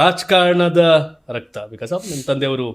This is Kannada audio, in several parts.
ರಾಜಕಾರಣದ ರಕ್ತ. ಬಿಕಾಸ್ ಆಫ್ ನಿಮ್ಮ ತಂದೆಯವರು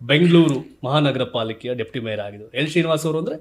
ಬೆಂಗಳೂರು ಮಹಾನಗರ ಪಾಲಿಕೆಯ ಡೆಪ್ಟಿ ಮೇಯರ್ ಆಗಿದ್ದರು. ಎಲ್ ಶ್ರೀನಿವಾಸ್ ಅವರು ಅಂದರೆ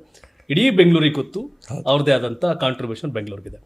ಇಡೀ ಬೆಂಗಳೂರಿಗೆ ಗೊತ್ತು. ಅವ್ರದ್ದೇ ಆದಂಥ ಕಾಂಟ್ರಿಬ್ಯೂಷನ್ ಬೆಂಗಳೂರಿಗಿದೆ.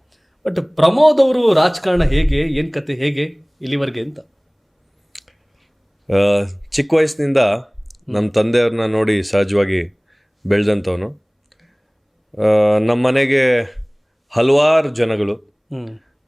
ಬಟ್ ಪ್ರಮೋದ್ ಅವರು ರಾಜಕಾರಣ ಹೇಗೆ ಏನು ಕತೆ ಹೇಗೆ ಇಲ್ಲಿವರೆಗೆ ಅಂತ? ಚಿಕ್ಕ ವಯಸ್ಸಿನಿಂದ ನಮ್ಮ ತಂದೆಯವ್ರನ್ನ ನೋಡಿ ಸಹಜವಾಗಿ ಬೆಳೆದಂಥವನು. ನಮ್ಮ ಮನೆಗೆ ಹಲವಾರು ಜನಗಳು.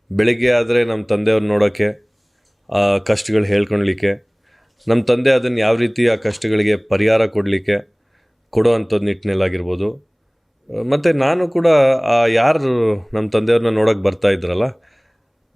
ಬೆಳಿಗ್ಗೆ ಆದರೆ ನಮ್ಮ ತಂದೆಯವ್ರು ನೋಡೋಕ್ಕೆ ಕಷ್ಟಗಳು ಹೇಳ್ಕೊಳ್ಲಿಕ್ಕೆ. ನಮ್ಮ ತಂದೆ ಅದನ್ನು ಯಾವ ರೀತಿ ಆ ಕಷ್ಟಗಳಿಗೆ ಪರಿಹಾರ ಕೊಡಲಿಕ್ಕೆ ಕೊಡೋ ಅಂಥದ್ದು ನಿಟ್ಟಿನಲ್ಲಾಗಿರ್ಬೋದು ಮತ್ತು ನಾನು ಕೂಡ ಆ ಯಾರು ನಮ್ಮ ತಂದೆಯವ್ರನ್ನ ನೋಡೋಕೆ ಬರ್ತಾ ಇದ್ರಲ್ಲ,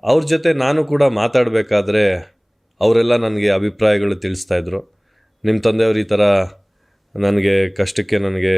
ಅವ್ರ ಜೊತೆ ನಾನು ಕೂಡ ಮಾತಾಡಬೇಕಾದ್ರೆ ಅವರೆಲ್ಲ ನನಗೆ ಅಭಿಪ್ರಾಯಗಳು ತಿಳಿಸ್ತಾ ಇದ್ರು. ನಿಮ್ಮ ತಂದೆಯವರು ಈ ಥರ ನನಗೆ ಕಷ್ಟಕ್ಕೆ ನನಗೆ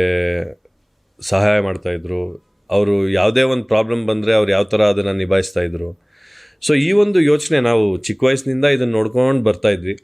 ಸಹಾಯ ಮಾಡ್ತಾಯಿದ್ರು ಅವರು ಯಾವುದೇ ಒಂದು ಪ್ರಾಬ್ಲಮ್ ಬಂದರೆ ಅವ್ರು ಯಾವ ಥರ ಅದನ್ನು ನಿಭಾಯಿಸ್ತಾ ಇದ್ರು. ಸೊ ಈ ಒಂದು ಯೋಚನೆ ನಾವು ಚಿಕ್ಕ ವಯಸ್ಸಿನಿಂದ ಇದನ್ನು ನೋಡ್ಕೊಂಡು ಬರ್ತಾ ಇದ್ವಿ.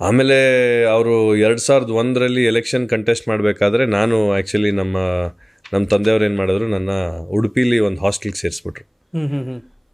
ಆಮೇಲೆ ಅವರು ಎರಡು ಸಾವಿರದ ಒಂದರಲ್ಲಿ ಎಲೆಕ್ಷನ್ ಕಂಟೆಸ್ಟ್ ಮಾಡಬೇಕಾದ್ರೆ ನಾನು ಆ್ಯಕ್ಚುಲಿ ನಮ್ಮ ನಮ್ಮ ತಂದೆಯವ್ರು ಏನು ಮಾಡಿದ್ರು ನನ್ನ ಉಡುಪಿಲಿ ಒಂದು ಹಾಸ್ಟೆಲ್ಗೆ ಸೇರಿಸ್ಬಿಟ್ರು.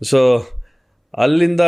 ಸೊ ಅಲ್ಲಿಂದ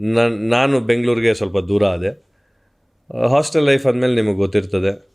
ನನ್ ನಾನು ಬೆಂಗಳೂರಿಗೆ ಸ್ವಲ್ಪ ದೂರ ಆದೆ. ಹಾಸ್ಟೆಲ್ ಲೈಫ್ ಅಂದಮೇಲೆ ನಿಮಗೆ ಗೊತ್ತಿರ್ತದೆ.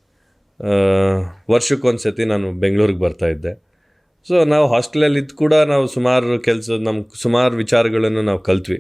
ವರ್ಷಕ್ಕೊಂದ್ಸತಿ ವರ್ಷಕ್ಕೊಂದು ಸತಿ ನಾನು ಬೆಂಗಳೂರಿಗೆ ಬರ್ತಾ ಇದ್ದೆ. ಸೊ ನಾವು ಹಾಸ್ಟೆಲಲ್ಲಿ ಇದ್ದು ಕೂಡ ನಾವು ಸುಮಾರು ಕೆಲಸ ನಮ್ಮ ಸುಮಾರು ವಿಚಾರಗಳನ್ನು ನಾವು ಕಲ್ತ್ವಿ.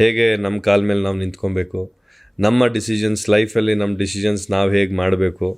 ಹೇಗೆ ನಮ್ಮ ಕಾಲ ಮೇಲೆ ನಾವು ನಿಂತ್ಕೊಬೇಕು, ನಮ್ಮ ಡಿಸಿಷನ್ಸ್ ಲೈಫಲ್ಲಿ ನಮ್ಮ ಡಿಸಿಷನ್ಸ್ ನಾವು ಹೇಗೆ ಮಾಡಬೇಕು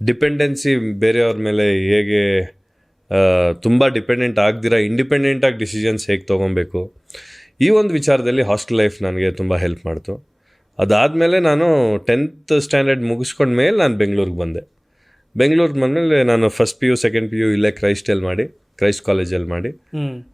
ಡಿಪೆಂಡೆನ್ಸಿ ಬೇರೆಯವ್ರ ಮೇಲೆ ಹೇಗೆ ತುಂಬ ಡಿಪೆಂಡೆಂಟ್ ಆಗ್ದಿರ ಇಂಡಿಪೆಂಡೆಂಟಾಗಿ ಡಿಸಿಷನ್ಸ್ ಹೇಗೆ ತೊಗೊಬೇಕು, ಈ ಒಂದು ವಿಚಾರದಲ್ಲಿ ಹಾಸ್ಟೆಲ್ ಲೈಫ್ ನನಗೆ ತುಂಬ ಹೆಲ್ಪ್ ಮಾಡ್ತು. ಅದಾದಮೇಲೆ ನಾನು ಟೆಂತ್ ಸ್ಟ್ಯಾಂಡರ್ಡ್ ಮುಗಿಸ್ಕೊಂಡ್ಮೇಲೆ ನಾನು ಬೆಂಗಳೂರಿಗೆ ಬಂದೆ. ಬೆಂಗಳೂರಿಗೆ ಬಂದಮೇಲೆ ನಾನು first P U second P U ಇಲ್ಲೇ ಕ್ರೈಸ್ಟಲ್ಲಿ ಮಾಡಿ ಕ್ರೈಸ್ಟ್ ಕಾಲೇಜಲ್ಲಿ ಮಾಡಿ.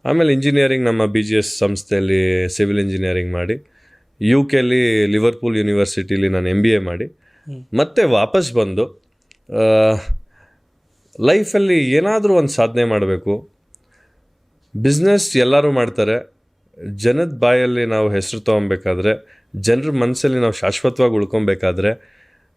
ಆಮೇಲೆ ಇಂಜಿನಿಯರಿಂಗ್ ನಮ್ಮ ಬಿ ಜಿ ಎಸ್ ಸಂಸ್ಥೆಯಲ್ಲಿ ಸಿವಿಲ್ ಇಂಜಿನಿಯರಿಂಗ್ ಮಾಡಿ ಯು ಕೆಲಿ ಲಿವರ್ಪೂಲ್ ಯೂನಿವರ್ಸಿಟಿಲಿ ನಾನು ಎಂ ಬಿ ಎ ಮಾಡಿ. ಮತ್ತೆ ವಾಪಸ್ ಬಂದು ಲೈಫಲ್ಲಿ ಏನಾದರೂ ಒಂದು ಸಾಧನೆ ಮಾಡಬೇಕು. ಬಿಸ್ನೆಸ್ ಎಲ್ಲರೂ ಮಾಡ್ತಾರೆ. ಜನದ ಬಾಯಲ್ಲಿ ನಾವು ಹೆಸರು ತೊಗೊಬೇಕಾದ್ರೆ ಜನರ ಮನಸ್ಸಲ್ಲಿ ನಾವು ಶಾಶ್ವತವಾಗಿ ಉಳ್ಕೊಬೇಕಾದ್ರೆ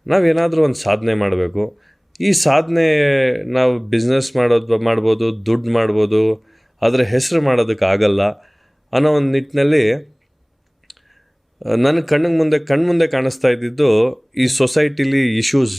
ನಾವೇನಾದರೂ ಒಂದು ಸಾಧನೆ ಮಾಡಬೇಕು. ಈ ಸಾಧನೆ ನಾವು ಬಿಸ್ನೆಸ್ ಮಾಡೋದು, ಮಾಡ್ಬೋದು, ದುಡ್ಡು ಮಾಡ್ಬೋದು, ಆದರೆ ಹೆಸರು ಮಾಡೋದಕ್ಕೆ ಆಗಲ್ಲ ಅನ್ನೋ ಒಂದು ನಿಟ್ಟಿನಲ್ಲಿ ನನ್ನ ಕಣ್ಣಿಗೆ ಮುಂದೆ ಕಣ್ಣು ಮುಂದೆ ಕಾಣಿಸ್ತಾ ಇದ್ದಿದ್ದು ಈ ಸೊಸೈಟಿಲಿ ಇಶ್ಯೂಸ್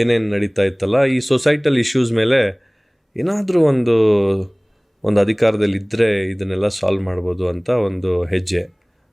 ಏನೇನು ನಡೀತಾ ಇತ್ತಲ್ಲ, ಈ ಸೊಸೈಟಲ್ ಇಶ್ಯೂಸ್ ಮೇಲೆ ಏನಾದರೂ ಒಂದು ಒಂದು ಅಧಿಕಾರದಲ್ಲಿ ಇದ್ದರೆ ಇದನ್ನೆಲ್ಲ ಸಾಲ್ವ್ ಮಾಡ್ಬೋದು ಅಂತ ಒಂದು ಹೆಜ್ಜೆ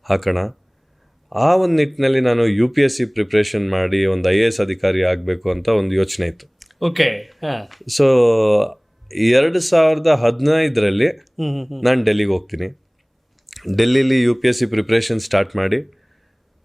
ಹಾಕೋಣ. ಆ ಒಂದು ನಿಟ್ಟಿನಲ್ಲಿ ನಾನು U P S C preparation ಮಾಡಿ ಒಂದು ಐ ಎ ಎಸ್ ಅಧಿಕಾರಿ ಆಗಬೇಕು ಅಂತ ಒಂದು ಯೋಚನೆ ಇತ್ತು. ಓಕೆ ಹಾ. ಸೊ ಎರಡು ಸಾವಿರದ ಹದಿನೈದರಲ್ಲಿ ನಾನು ಡೆಲ್ಲಿಗೆ ಹೋಗ್ತೀನಿ. ಡೆಲ್ಲಿಲಿ U P S C preparation start ಮಾಡಿ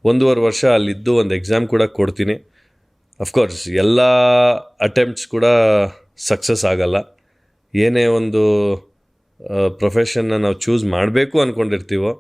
ಒಂದೂವರೆ ವರ್ಷ ಅಲ್ಲಿದ್ದು ಒಂದು ಎಕ್ಸಾಮ್ ಕೂಡ ಕೊಡ್ತೀನಿ. ಅಫ್ಕೋರ್ಸ್ ಎಲ್ಲ ಅಟೆಂಪ್ಟ್ಸ್ ಕೂಡ ಸಕ್ಸಸ್ ಆಗಲ್ಲ. ಏನೇ ಒಂದು ಪ್ರೊಫೆಷನ್ನ ನಾವು ಚೂಸ್ ಮಾಡಬೇಕು ಅಂದ್ಕೊಂಡಿರ್ತೀವೋ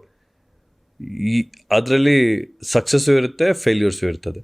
ಈ ಅದರಲ್ಲಿ ಸಕ್ಸಸ್ಸು ಇರುತ್ತೆ ಫೇಲ್ಯೂರ್ಸು ಇರ್ತದೆ.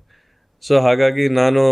ಸೊ ಹಾಗಾಗಿ ನಾನು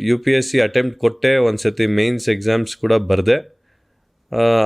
U P S C attempt ಕೊಟ್ಟೆ ಒಂದು ಸತಿ ಮೇನ್ಸ್ ಎಕ್ಸಾಮ್ಸ್ ಕೂಡ ಬರೆದೆ.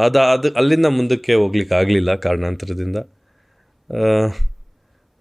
ಅದು ಅದು ಅಲ್ಲಿಂದ ಮುಂದಕ್ಕೆ ಹೋಗ್ಲಿಕ್ಕೆ ಆಗಲಿಲ್ಲ ಕಾರಣಾಂತರದಿಂದ.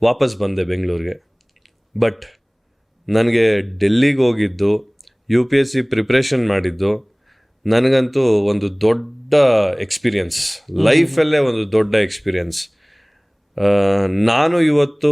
ವಾಪಸ್ ಬಂದೆ ಬೆಂಗಳೂರಿಗೆ. ಬಟ್ ನನಗೆ ಡೆಲ್ಲಿಗೆ ಹೋಗಿದ್ದು U P S C preparation ಮಾಡಿದ್ದು ನನಗಂತೂ ಒಂದು ದೊಡ್ಡ ಎಕ್ಸ್ಪೀರಿಯನ್ಸ್ ಲೈಫಲ್ಲೇ ಒಂದು ದೊಡ್ಡ ಎಕ್ಸ್ಪೀರಿಯನ್ಸ್ ನಾನು ಇವತ್ತು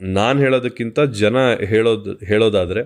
ನಾನು ಹೇಳೋದಕ್ಕಿಂತ ಜನ ಹೇಳೋದು, ಹೇಳೋದಾದರೆ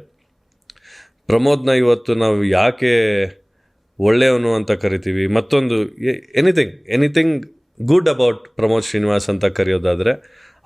ಪ್ರಮೋದ್ನ ಇವತ್ತು ನಾವು ಯಾಕೆ ಒಳ್ಳೆಯವನು ಅಂತ ಕರಿತೀವಿ, ಮತ್ತೊಂದು anything anything good about Pramod Srinivas ಅಂತ ಕರೆಯೋದಾದರೆ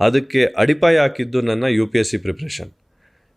ಅದಕ್ಕೆ ಅಡಿಪಾಯ ಹಾಕಿದ್ದು ನನ್ನ U P S C preparation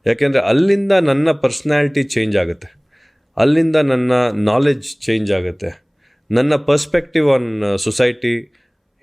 ಯಾಕೆಂದರೆ ಅಲ್ಲಿಂದ ನನ್ನ ಪರ್ಸ್ನಾಲಿಟಿ ಚೇಂಜ್ ಆಗುತ್ತೆ. ಅಲ್ಲಿಂದ ನನ್ನ ನಾಲೆಡ್ಜ್ ಚೇಂಜ್ ಆಗುತ್ತೆ. ನನ್ನ perspective on society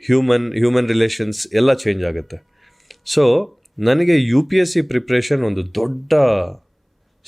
human human relations ಎಲ್ಲ ಚೇಂಜ್ ಆಗುತ್ತೆ. ಸೊ ನನಗೆ U P S C preparation ಒಂದು ದೊಡ್ಡ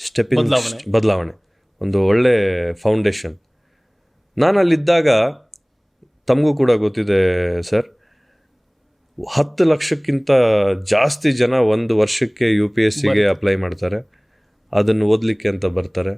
ಸ್ಟೆಪಿಂಗ್ ಬದಲಾವಣೆ. ಬದಲಾವಣೆ. ಒಂದು ಒಳ್ಳೆ ಫೌಂಡೇಶನ್ ನಾನು ಅಲ್ಲಿದ್ದಾಗ ತಮಗೂ ಕೂಡ ಗೊತ್ತಿದೆ ಸರ್ ಹತ್ತು ಲಕ್ಷಕ್ಕಿಂತ ಜಾಸ್ತಿ ಜನ ಒಂದು ವರ್ಷಕ್ಕೆ ಯು ಪಿ ಎಸ್ ಸಿಗೆ ಅಪ್ಲೈ ಮಾಡ್ತಾರೆ. ಅದನ್ನು ಓದಲಿಕ್ಕೆ ಅಂತ ಬರ್ತಾರೆ.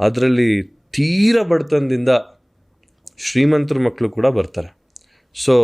ಅದರಲ್ಲಿ ತೀರ ಬಡತನದಿಂದ ಶ್ರೀಮಂತರ ಮಕ್ಕಳು ಕೂಡ ಬರ್ತಾರೆ. So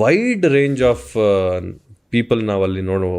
wide range of people ನಾವಲ್ಲಿ ನೋಡೋ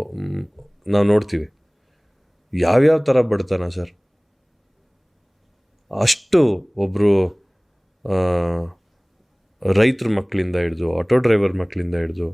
ನಾವು ನೋಡ್ತೀವಿ. ಯಾವ್ಯಾವ ಥರ ಬಡತನ ಸರ್? ಅಷ್ಟು ಒಬ್ಬರು ರೈತರ ಮಕ್ಕಳಿಂದ ಹಿಡಿದು ಆಟೋ ಡ್ರೈವರ್ ಮಕ್ಕಳಿಂದ ಹಿಡಿದು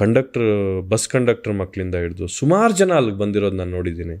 ಕಂಡಕ್ಟ್ರ್ ಬಸ್ ಕಂಡಕ್ಟರ್ ಮಕ್ಕಳಿಂದ ಹಿಡಿದು, ಸುಮಾರು ಜನ ಅಲ್ಲಿಗೆ ಬಂದಿರೋದು ನಾನು ನೋಡಿದ್ದೀನಿ.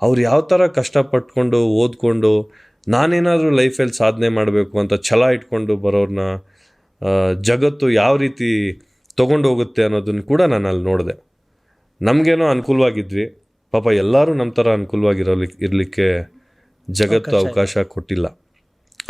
ಅವ್ರು ಯಾವ ಥರ ಕಷ್ಟಪಟ್ಕೊಂಡು ಓದ್ಕೊಂಡು ನಾನೇನಾದರೂ ಲೈಫಲ್ಲಿ ಸಾಧನೆ ಮಾಡಬೇಕು ಅಂತ ಛಲ ಇಟ್ಕೊಂಡು ಬರೋರನ್ನ ಜಗತ್ತು ಯಾವ ರೀತಿ ತೊಗೊಂಡು ಹೋಗುತ್ತೆ ಅನ್ನೋದನ್ನು ಕೂಡ ನಾನು ಅಲ್ಲಿ ನೋಡಿದೆ. ನಮಗೇನೋ ಅನುಕೂಲವಾಗಿದ್ವಿ. ಪಾಪ ಎಲ್ಲರೂ ನಮ್ಮ ಥರ ಅನುಕೂಲವಾಗಿರಲಿ ಇರಲಿಕ್ಕೆ ಜಗತ್ತು ಅವಕಾಶ ಕೊಟ್ಟಿಲ್ಲ.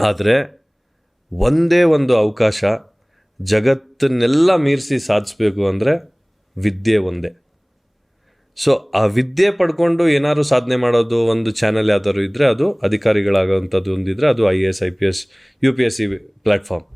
ಆದರೆ ಒಂದೇ ಒಂದು ಅವಕಾಶ ಜಗತ್ತನ್ನೆಲ್ಲ ಮೀರಿಸಿ ಸಾಧಿಸ್ಬೇಕು ಅಂದರೆ ವಿದ್ಯೆ ಒಂದೇ. ಸೊ ಆ ವಿದ್ಯೆ ಪಡ್ಕೊಂಡು ಏನಾದ್ರು ಸಾಧನೆ ಮಾಡೋದು ಒಂದು ಚಾನಲ್ ಯಾವ್ದಾದ್ರು ಇದ್ದರೆ ಅದು ಅಧಿಕಾರಿಗಳಾಗೋವಂಥದ್ದು ಒಂದಿದ್ರೆ ಅದು I A S I P S U P S C platform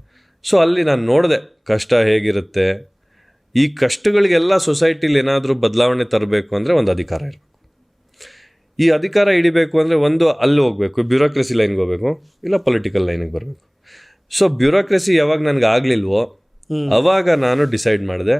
so ಅಲ್ಲಿ ನಾನು ನೋಡಿದೆ ಕಷ್ಟ ಹೇಗಿರುತ್ತೆ? ಈ ಕಷ್ಟಗಳಿಗೆಲ್ಲ ಸೊಸೈಟಿಲಿ ಏನಾದರೂ ಬದಲಾವಣೆ ತರಬೇಕು ಅಂದರೆ ಒಂದು ಅಧಿಕಾರ ಇರಬೇಕು. ಈ ಅಧಿಕಾರ ಹಿಡಿಬೇಕು ಅಂದರೆ ಒಂದು ಅಲ್ಲಿ ಹೋಗಬೇಕು ಬ್ಯೂರೋಕ್ರಸಿ ಲೈನ್ಗೆ ಹೋಗಬೇಕು ಇಲ್ಲ ಪೊಲಿಟಿಕಲ್ ಲೈನಿಗೆ ಬರಬೇಕು. ಸೊ ಬ್ಯೂರೋಕ್ರಸಿ ಯಾವಾಗ ನನಗೆ ಆಗಲಿಲ್ವೋ ಅವಾಗ ನಾನು ಡಿಸೈಡ್ ಮಾಡಿದೆ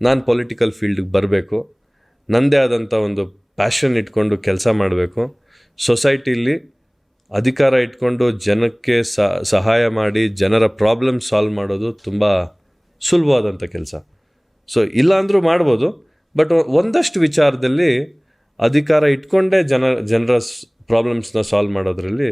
ನಾನು ಪೊಲಿಟಿಕಲ್ ಫೀಲ್ಡ್ಗೆ ಬರಬೇಕು ನನ್ನದೇ ಆದಂಥ ಒಂದು ಪ್ಯಾಷನ್ ಇಟ್ಕೊಂಡು ಕೆಲಸ ಮಾಡಬೇಕು ಸೊಸೈಟಿಲಿ ಅಧಿಕಾರ ಇಟ್ಕೊಂಡು ಜನಕ್ಕೆ ಸಹಾಯ ಮಾಡಿ ಜನರ ಪ್ರಾಬ್ಲಮ್ ಸಾಲ್ವ್ ಮಾಡೋದು ತುಂಬ ಸುಲಭವಾದಂಥ ಕೆಲಸ. ಸೊ ಇಲ್ಲಾಂದರೂ ಮಾಡ್ಬೋದು ಬಟ್ ಒಂದಷ್ಟು ವಿಚಾರದಲ್ಲಿ ಅಧಿಕಾರ ಇಟ್ಕೊಂಡೇ ಜನ ಜನರ ಪ್ರಾಬ್ಲಮ್ಸ್ನ ಸಾಲ್ವ್ ಮಾಡೋದ್ರಲ್ಲಿ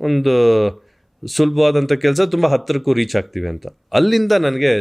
ಒಂದು ಸುಲಭವಾದಂಥ ಕೆಲಸ ತುಂಬ ಹತ್ತಿರಕ್ಕೂ ರೀಚ್ ಆಗ್ತೀವಿ ಅಂತ. ಅಲ್ಲಿಂದ ನನಗೆ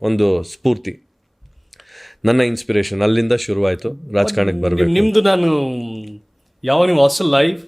ಒಂದು ಸ್ಫೂರ್ತಿ. ನನ್ನ ಇನ್ಸ್ಪಿರೇಷನ್ ಅಲ್ಲಿಂದ ಶುರುವಾಯಿತು. ರಾಜಕಾರಣಕ್ಕೆ ಬರಬೇಕು ನಿಮ್ಮದು ನಾನು ಯಾವ ನೀವು ಹಾಸ್ಟೆಲ್ ಲೈಫ್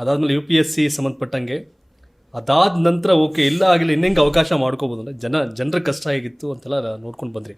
ಅದಾದ್ಮೇಲೆ ಯು ಪಿ ಎಸ್ ಸಿ ಸಂಬಂಧಪಟ್ಟಂಗೆ. ಅದಾದ ನಂತರ ಓಕೆ ಇಲ್ಲ ಆಗಲಿ ಇನ್ನೆಂಗೆ ಅವಕಾಶ ಮಾಡ್ಕೋಬೋದು ಅಂದರೆ ಜನ, ಜನರ ಕಷ್ಟ ಹೇಗಿತ್ತು ಅಂತೆಲ್ಲ ನೋಡ್ಕೊಂಡು ಬಂದ್ರಿ.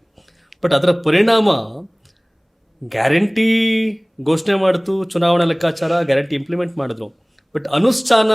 ಬಟ್ ಅದರ ಪರಿಣಾಮ ಗ್ಯಾರಂಟಿ ಘೋಷಣೆ ಮಾಡಿತು, ಚುನಾವಣಾ ಲೆಕ್ಕಾಚಾರ ಗ್ಯಾರಂಟಿ ಇಂಪ್ಲಿಮೆಂಟ್ ಮಾಡಿದ್ರು. ಬಟ್ ಅನುಷ್ಠಾನ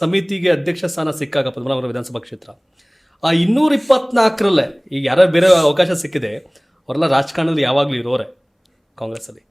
ಸಮಿತಿಗೆ ಅಧ್ಯಕ್ಷ ಸ್ಥಾನ ಸಿಕ್ಕಾಗ ಪದ್ಮನಾಭರ ವಿಧಾನಸಭಾ ಕ್ಷೇತ್ರ. ಆ ಇನ್ನೂರ ಇಪ್ಪತ್ನಾಲ್ಕರಲ್ಲೇ ಈಗ ಯಾರೋ ಬೇರೆ ಅವಕಾಶ ಸಿಕ್ಕಿದೆ, ಅವರೆಲ್ಲ ರಾಜಕಾರಣದಲ್ಲಿ ಯಾವಾಗಲೂ ಇರೋರೆ ಕಾಂಗ್ರೆಸ್ಸಲ್ಲಿ.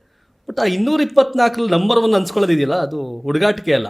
ಬಟ್ ಆ ಇನ್ನೂರ ಇಪ್ಪತ್ನಾಲ್ಕರಲ್ಲಿ ನಂಬರ್ ಒನ್ ಅನ್ಸ್ಕೊಳ್ಳೋದಿದೆಯಲ್ಲ ಅದು ಹುಡುಗಾಟಿಕೆ ಅಲ್ಲ.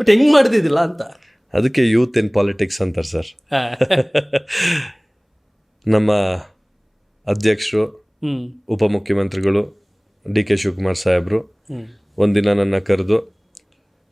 ಬಟ್ ಹೆಂಗ್ ಮಾಡಿದಿಲ್ಲ ಅಂತ? ಅದಕ್ಕೆ ಯೂತ್ ಇನ್ ಪಾಲಿಟಿಕ್ಸ್ ಅಂತಾರೆ ಸರ್. ನಮ್ಮ ಅಧ್ಯಕ್ಷರು ಉಪಮುಖ್ಯಮಂತ್ರಿಗಳು ಡಿ ಕೆ ಶಿವಕುಮಾರ್ ಸಾಹೇಬರು ಒಂದಿನ ನನ್ನ ಕರೆದು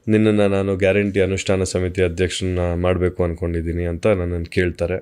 ನಿನ್ನನ್ನು ನಾನು ಗ್ಯಾರಂಟಿ ಅನುಷ್ಠಾನ ಸಮಿತಿ ಅಧ್ಯಕ್ಷನ ಮಾಡಬೇಕು ಅಂದ್ಕೊಂಡಿದ್ದೀನಿ ಅಂತ ನನ್ನನ್ನು ಕೇಳ್ತಾರೆ.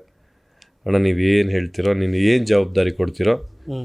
ಅಣ್ಣ ನೀವು ಏನು ಹೇಳ್ತೀರೋ ನೀನು ಏನು ಜವಾಬ್ದಾರಿ ಕೊಡ್ತೀರೋ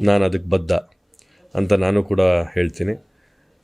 ನಾನು ಅದಕ್ಕೆ ಬದ್ಧ. ಅಂತ ನಾನು ಕೂಡ ಹೇಳ್ತೀನಿ.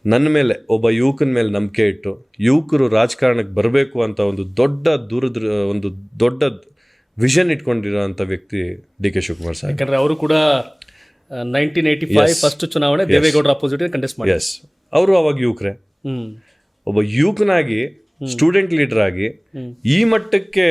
ನನ್ನ ಮೇಲೆ ಒಬ್ಬ ಯುವಕನ ಮೇಲೆ ನಂಬಿಕೆ ಇಟ್ಟು ಯುವಕರು ರಾಜಕಾರಣಕ್ಕೆ ಬರಬೇಕು ಅಂತ ಒಂದು ದೊಡ್ಡ ದೂರದ ಒಂದು ದೊಡ್ಡ ವಿಷನ್ ಇಟ್ಕೊಂಡಿರೋ ಅಂಥ ವ್ಯಕ್ತಿ ಡಿ ಕೆ ಶಿವಕುಮಾರ್ ಸರ್ ಯಾಕಂದರೆ ಅವರು ಕೂಡ ನೈನ್ಟೀನ್ ಏಯ್ಟಿ ಫೈವ್ ಫಸ್ಟ್ ಚುನಾವಣೆ ದೇವೇಗೌಡರ ಅಪೋಸಿಟ್ ಕಂಟೆಸ್ಟ್ ಮಾಡಿ ಎಸ್ ಅವರು ಅವಾಗ ಯುವಕರೇ. ಒಬ್ಬ ಯುವಕನಾಗಿ ಸ್ಟೂಡೆಂಟ್ ಲೀಡರ್ ಆಗಿ ಈ ಮಟ್ಟಕ್ಕೆ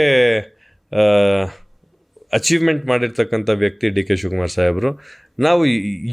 ಅಚೀವ್ಮೆಂಟ್ ಮಾಡಿರ್ತಕ್ಕಂಥ ವ್ಯಕ್ತಿ ಡಿ ಕೆ ಶಿವಕುಮಾರ್ ಸಾಹೇಬರು. ನಾವು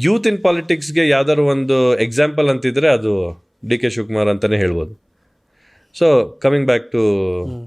ಯೂತ್ ಇನ್ ಪಾಲಿಟಿಕ್ಸ್ಗೆ ಯಾವ್ದಾದ್ರು ಒಂದು ಎಕ್ಸಾಂಪಲ್ ಅಂತಿದ್ರೆ ಅದು ಡಿ ಕೆ ಶಿವಕುಮಾರ್ ಅಂತಲೇ ಹೇಳ್ಬೋದು. So coming back to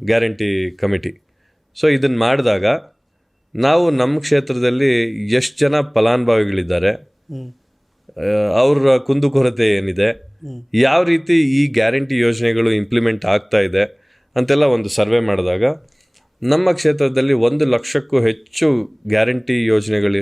guarantee committee so ಇದನ್ನು ಮಾಡಿದಾಗ ನಾವು ನಮ್ಮ ಕ್ಷೇತ್ರದಲ್ಲಿ ಎಷ್ಟು ಜನ ಫಲಾನುಭವಿಗಳಿದ್ದಾರೆ ಅವರ ಕುಂದುಕೊರತೆ ಏನಿದೆ, ಯಾವ ರೀತಿ ಈ ಗ್ಯಾರಂಟಿ ಯೋಜನೆಗಳು ಇಂಪ್ಲಿಮೆಂಟ್ ಆಗ್ತಾ ಇದೆ ಅಂತೆಲ್ಲ ಒಂದು ಸರ್ವೆ ಮಾಡಿದಾಗ ನಮ್ಮ ಕ್ಷೇತ್ರದಲ್ಲಿ ಒಂದು ಲಕ್ಷಕ್ಕೂ ಹೆಚ್ಚು ಗ್ಯಾರಂಟಿ ಯೋಜನೆಗಳಿ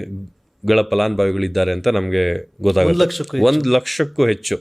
ಗಳ ಫಲಾನುಭವಿಗಳಿದ್ದಾರೆ ಅಂತ ನಮಗೆ ಗೊತ್ತಾಗುತ್ತೆ. ಲಕ್ಷಕ್ಕೂ ಒಂದು ಲಕ್ಷಕ್ಕೂ ಹೆಚ್ಚು.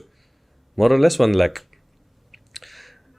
ಮೊರಲೆಸ್ ಒನ್ ಲ್ಯಾಕ್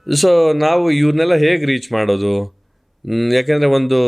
ಸೊ ನಾವು ಇವ್ರನ್ನೆಲ್ಲ ಹೇಗೆ ರೀಚ್ ಮಾಡೋದು? ಯಾಕೆಂದರೆ ಒಂದು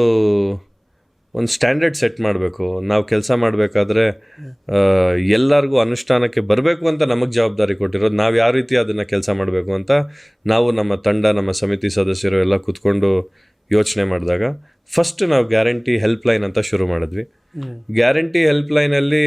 ಒಂದು ಸ್ಟ್ಯಾಂಡರ್ಡ್ ಸೆಟ್ ಮಾಡಬೇಕು. ನಾವು ಕೆಲಸ ಮಾಡಬೇಕಾದ್ರೆ ಎಲ್ಲರಿಗೂ ಅನುಷ್ಠಾನಕ್ಕೆ ಬರಬೇಕು ಅಂತ ನಮಗೆ ಜವಾಬ್ದಾರಿ ಕೊಟ್ಟಿರೋದು. ನಾವು ಯಾವ ರೀತಿ ಅದನ್ನು ಕೆಲಸ ಮಾಡಬೇಕು ಅಂತ ನಾವು ನಮ್ಮ ತಂಡ ನಮ್ಮ ಸಮಿತಿ ಸದಸ್ಯರು ಎಲ್ಲ ಕೂತ್ಕೊಂಡು ಯೋಚನೆ ಮಾಡಿದಾಗ ಫಸ್ಟ್ ನಾವು ಗ್ಯಾರಂಟಿ ಹೆಲ್ಪ್ ಲೈನ್ ಅಂತ ಶುರು ಮಾಡಿದ್ವಿ. ಗ್ಯಾರಂಟಿ ಹೆಲ್ಪ್ ಲೈನಲ್ಲಿ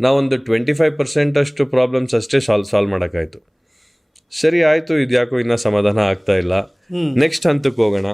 ನಾವೊಂದು ಟ್ವೆಂಟಿ ಫೈವ್ ಪರ್ಸೆಂಟ್ ಅಷ್ಟು ಪ್ರಾಬ್ಲಮ್ಸ್ ಅಷ್ಟೇ ಸಾಲ್ವ್ ಸಾಲ್ವ್ ಮಾಡೋಕ್ಕಾಯ್ತು. ಸರಿ, ಆಯಿತು, ಇದ್ಯಾಕೋ ಇನ್ನೂ ಸಮಾಧಾನ ಆಗ್ತಾ ಇಲ್ಲ. ನೆಕ್ಸ್ಟ್ ಹಂತಕ್ಕೆ ಹೋಗೋಣ.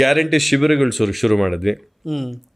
ಗ್ಯಾರಂಟಿ ಶಿಬಿರಗಳು ಶುರು ಶುರು ಮಾಡಿದ್ವಿ.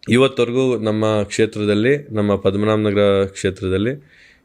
ಇವತ್ತವರೆಗೂ ನಮ್ಮ ಕ್ಷೇತ್ರದಲ್ಲಿ, ನಮ್ಮ ಪದ್ಮನಾಭನಗರ ಕ್ಷೇತ್ರದಲ್ಲಿ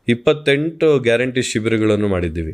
ಇಪ್ಪತ್ತೆಂಟು ಗ್ಯಾರಂಟಿ ಶಿಬಿರಗಳನ್ನು ಮಾಡಿದ್ದೀವಿ.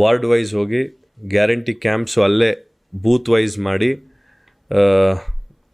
ವಾರ್ಡ್ ವೈಸ್ ಹೋಗಿ ಗ್ಯಾರಂಟಿ ಕ್ಯಾಂಪ್ಸು ಅಲ್ಲೇ ಬೂತ್ ವೈಸ್ ಮಾಡಿ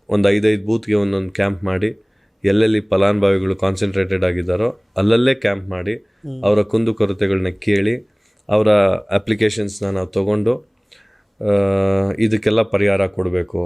ಒಂದು ಐದೈದು ಬೂತ್ಗೆ ಒಂದೊಂದು ಕ್ಯಾಂಪ್ ಮಾಡಿ, ಎಲ್ಲೆಲ್ಲಿ ಫಲಾನುಭವಿಗಳು ಕಾನ್ಸಂಟ್ರೇಟೆಡ್ ಆಗಿದ್ದಾರೋ ಅಲ್ಲಲ್ಲೇ ಕ್ಯಾಂಪ್ ಮಾಡಿ, ಅವರ ಕುಂದುಕೊರತೆಗಳನ್ನ ಕೇಳಿ, ಅವರ ಅಪ್ಲಿಕೇಶನ್ಸ್ನ ನಾವು ತಗೊಂಡು ಇದಕ್ಕೆಲ್ಲ ಪರಿಹಾರ ಕೊಡಬೇಕು.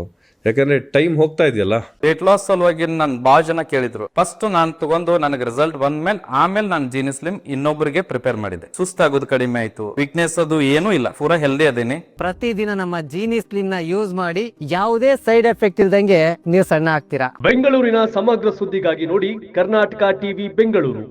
ಯಾಕಂದರೆ ಟೈಮ್ ಹೋಗ್ತಾ ಇದೆಯಲ್ಲ? ವೇಟ್ ಲಾಸ್ ಸಲುವಾಗಿ ನನ್ ಭಾಳ ಜನ ಕೇಳಿದ್ರು. ಫಸ್ಟ್ ನಾನು ತಗೊಂಡು ನನಗೆ ರಿಸಲ್ಟ್ ಬಂದ್ಮೇಲೆ ಆಮೇಲೆ ನಾನು ಜೀನಿ ಸ್ಲಿಮ್ ಇನ್ನೊಬ್ಬರಿಗೆ ಪ್ರಿಪೇರ್ ಮಾಡಿದೆ. ಸುಸ್ತಾಗೋದು ಕಡಿಮೆ ಆಯ್ತು. ವೀಕ್ನೆಸ್ ಅದು ಏನೂ ಇಲ್ಲ. ಪೂರಾ ಹೆಲ್ದಿ ಅದೇನಿ. ಪ್ರತಿದಿನ ನಮ್ಮ ಜೀನಿ ಸ್ಲಿಮ್ನ ಯೂಸ್ ಮಾಡಿ ಯಾವುದೇ ಸೈಡ್ ಎಫೆಕ್ಟ್ ಇಲ್ದಂಗೆ ನೀವು ಸಣ್ಣ ಆಗ್ತೀರಾ? ಬೆಂಗಳೂರಿನ ಸಮಗ್ರ ಸುದ್ದಿಗಾಗಿ ನೋಡಿ ಕರ್ನಾಟಕ ಟಿವಿ ಬೆಂಗಳೂರು.